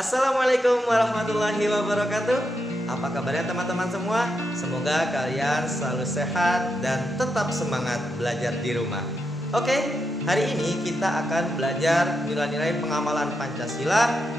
Assalamualaikum warahmatullahi wabarakatuh. Apa kabarnya teman-teman semua? Semoga kalian selalu sehat dan tetap semangat belajar di rumah. Oke, hari ini kita akan belajar nilai-nilai pengamalan Pancasila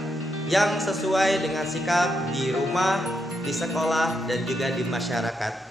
Yang sesuai dengan sikap di rumah, di sekolah, dan juga di masyarakat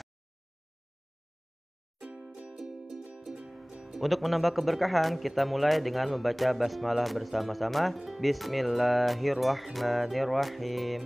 Untuk menambah keberkahan, kita mulai dengan membaca basmalah bersama-sama. Bismillahirrahmanirrahim.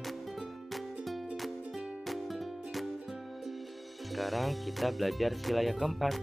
Sekarang kita belajar sila yang keempat,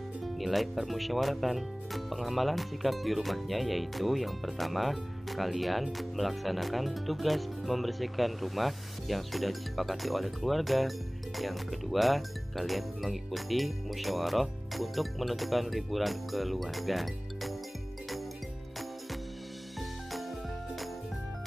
nilai permusyawaratan. Pengamalan sikap di rumahnya yaitu yang pertama, kalian melaksanakan tugas membersihkan rumah yang sudah disepakati oleh keluarga. Yang kedua, kalian mengikuti musyawarah untuk menentukan liburan keluarga.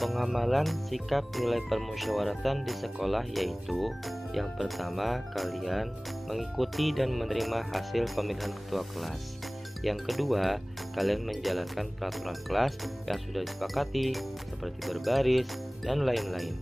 Pengamalan sikap nilai permusyawaratan di sekolah yaitu yang pertama, kalian mengikuti dan menerima hasil pemilihan ketua kelas. Yang kedua, kalian menjalankan peraturan kelas yang sudah disepakati seperti berbaris dan lain-lain.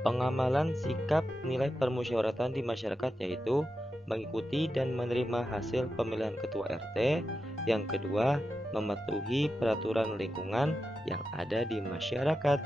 Pengamalan sikap nilai permusyawaratan di masyarakat yaitu mengikuti dan menerima hasil pemilihan ketua RT. Yang kedua, mematuhi peraturan lingkungan yang ada di masyarakat.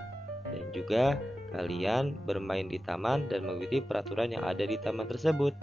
Dan juga kalian bermain di taman dan mengikuti peraturan yang ada di taman tersebut.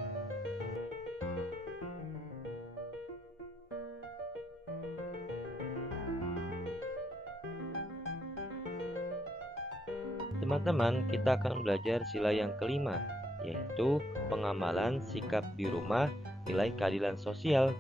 Teman-teman, kita akan belajar sila yang kelima, yaitu pengamalan sikap di rumah nilai keadilan sosial.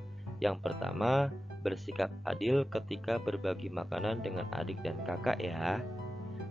Yang pertama, bersikap adil ketika berbagi makanan dengan adik dan kakak ya.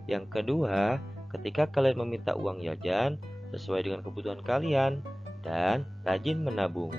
Yang kedua, ketika kalian meminta uang jajan sesuai dengan kebutuhan kalian dan rajin menabung.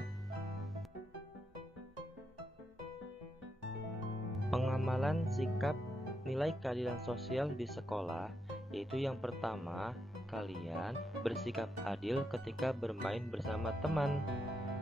Pengamalan sikap nilai keadilan sosial di sekolah yaitu yang pertama, kalian bersikap adil ketika bermain bersama teman.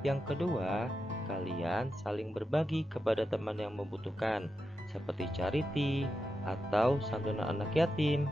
Yang kedua, kalian saling berbagi kepada teman yang membutuhkan, seperti charity atau santunan anak yatim.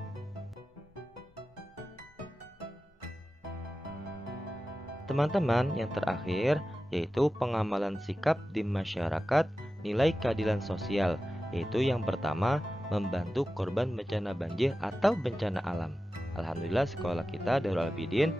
Teman-teman, yang terakhir yaitu pengamalan sikap di masyarakat nilai keadilan sosial, yaitu yang pertama membantu korban bencana banjir atau bencana alam. Alhamdulillah sekolah kita Darul Albidin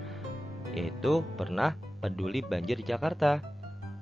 yaitu pernah peduli banjir di Jakarta.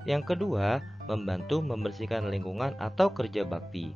Yang kedua, membantu membersihkan lingkungan atau kerja bakti.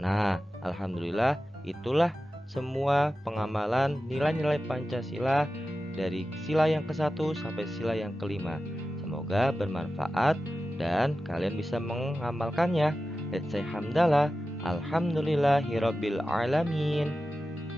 Nah, alhamdulillah itulah semua pengamalan nilai-nilai Pancasila dari sila yang ke-1 sampai sila yang kelima. Semoga bermanfaat dan kalian bisa mengamalkannya. Let's say hamdalah. Alhamdulillahirabbil alamin.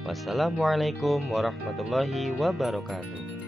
Wassalamualaikum warahmatullahi wabarakatuh.